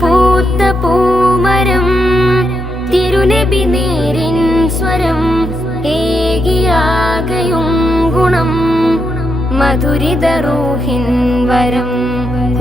പൂത്ത പൂമരം തിരുനബി നേരിൻ സ്വരം ഏകിയാകയും ഗുണം മധുരിത വരം.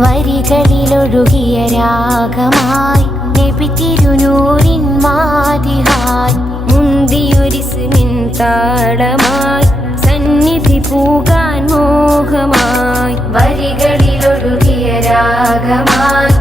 വരികളിലൊഴുകിയ രാഗമായി നബി തിരുനൂരിൻ മാതിഹായി മുന്തിയൊരിസ്മിൻ താളമായി സന്നിധി പൂകാൻ മോഹമായി. വരികളിലൊഴുകിയ രാഗമായി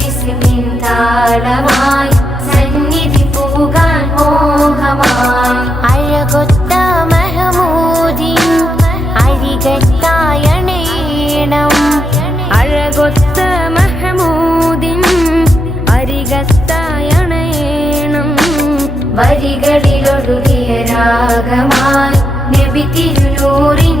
വരികളിലൊഴുകിയ രാഗമായി നബി തിരുനൂറിൻ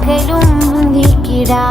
പകലും നീക്കിടാ.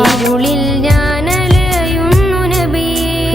ഇരുളിൽ ഞാൻ അലയുന്നു നബി.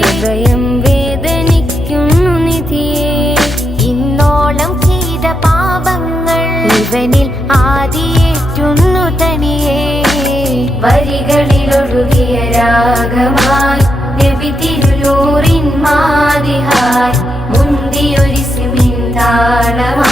ഹൃദയം വേദനിക്കുന്നു നിധിയെ. ഇന്നോളം ചെയ്ത പാപങ്ങൾ ഇവനിൽ ആദിയേറ്റുന്നു തനിയേ. വരികളിലൊഴുകിയ രാഗമായി നബി തിരുനൂറിൻ മാതിഹായി. മുന്തിയൊരിസ്മിൻ താളമായി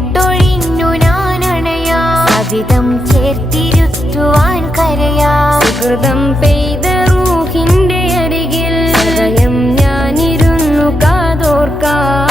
വിട്ടൊഴിഞ്ഞു ഞാനണയാ. സവിധം ചേർത്തിരുത്തുവാൻ കരയാ. സുഹൃതം പെയ്ത റൂഹിന്റെ അരികിൽ ഹൃദയം ഞാനിരുന്നു കാതോർക്കാ.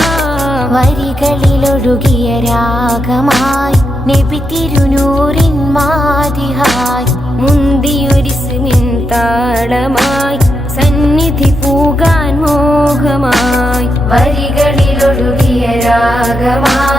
വരികളിലൊഴുകിയ രാഗമായി നബി തിരുനൂറിൻ മാതിഹായി മുന്തിയൊരിസ്മിൻ താളമായി സന്നിധി പൂകാൻ മോഹമായി. വരികളിലൊഴുകിയ രാഗമായി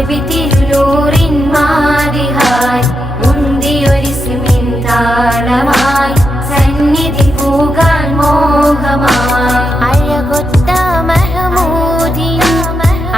നബി തിരുനൂറിൻ മാതിഹായി മുന്തിയൊരിസ്മിൻ താളമായി സന്നിധി പൂകാൻ മോഹമായി. അഴകൊത്ത മഹമൂദിൻ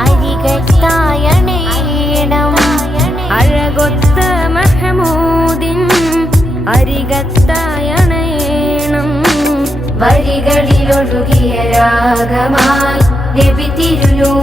അരികത്തായണേണം അഴകൊത്ത മഹമൂദിൻ അരികത്തായണേണം. വരികളിലൊഴുകിയ രാഗമായി നബി തിരുനൂറിൻ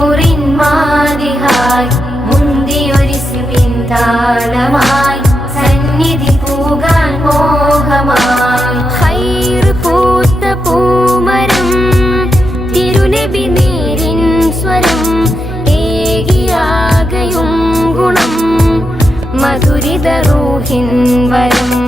വിവിധ റൂഹിൻ വരും.